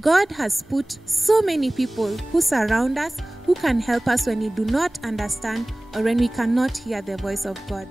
God has put so many people who surround us who can help us when we do not understand or when we cannot hear the voice of God.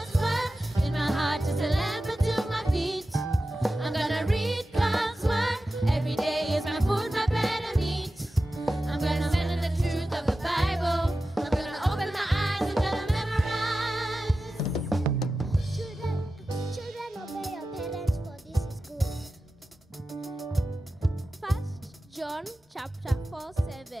John chapter 4 7.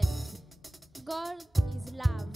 God is love.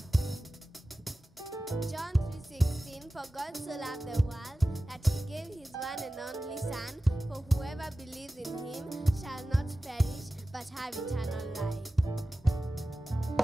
John 3:16 For God so loved the world that he gave his one and only son for whoever believes in him shall not perish but have eternal life.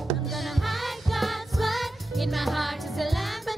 I'm gonna hide God's word in my heart as a lamp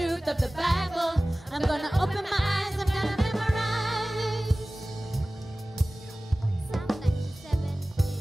truth of the Bible. I'm gonna open my eyes, I'm gonna memorize. Psalm 97, 8.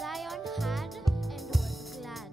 Zion had and was glad.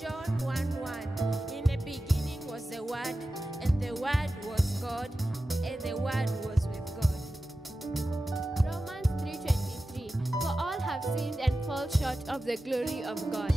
John 1, 1. In the beginning was the Word, and the Word was God, and the Word was with God. Romans 3, 23. For all have sinned and fall short of the glory of God.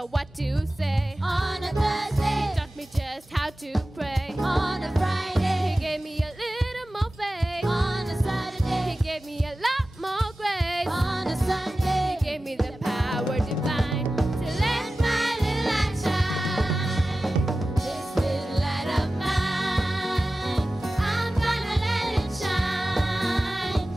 so what to say. On a Thursday, he taught me just how to pray. On a Friday, he gave me a little more faith. On a Saturday, he gave me a lot more grace. On a Sunday, he gave me the power.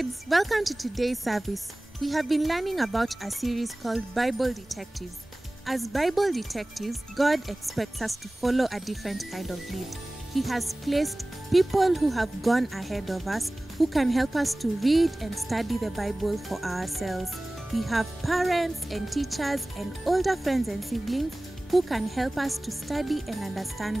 Kids. Welcome to today's service. We have been learning about a series called Bible Detectives. As Bible detectives, God expects us to follow a different kind of lead. He has placed people who have gone ahead of us who can help us to read and study the Bible for ourselves. We have parents and teachers and older friends and siblings who can help us to study and understand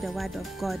the Word of God.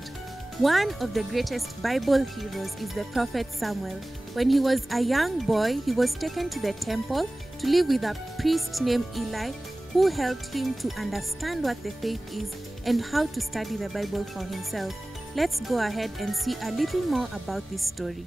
One of the greatest Bible heroes is the prophet Samuel. When he was a young boy, he was taken to the temple to live with a priest named Eli who helped him to understand what the faith is and how to study the Bible for himself. Let's go ahead and see a little more about this story.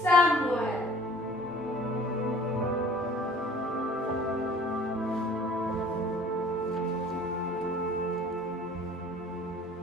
Samuel.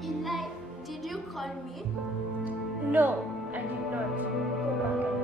Eli, did you call me? No, I did not. Go.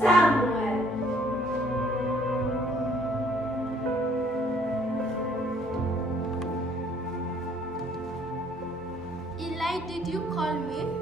Samuel. Eli, did you call me?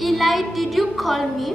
Eli, did you call me?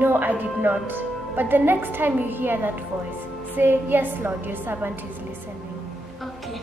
No, I did not. But the next time you hear that voice, say, Yes, Lord, your servant is listening. Okay.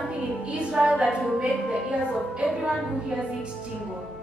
Something in Israel that will make the ears of everyone who hears it tingle.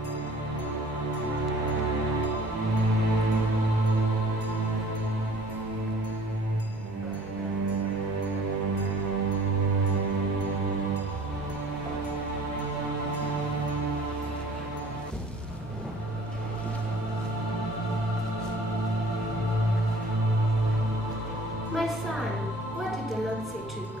My son, what did the Lord say to you?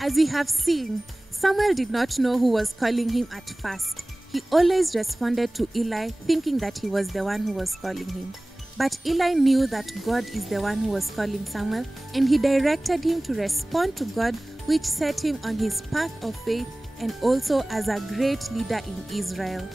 As we have seen, Samuel did not know who was calling him at first. He always responded to Eli thinking that he was the one who was calling him. But Eli knew that God is the one who was calling Samuel, and he directed him to respond to God, which set him on his path of faith and also as a great leader in Israel.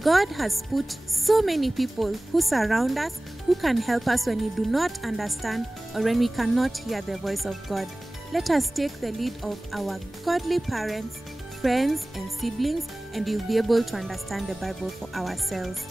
God has put so many people who surround us who can help us when we do not understand or when we cannot hear the voice of God. Let us take the lead of our godly parents, friends, and siblings, and we'll be able to understand the Bible for ourselves.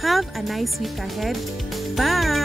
Have a nice week ahead. Bye.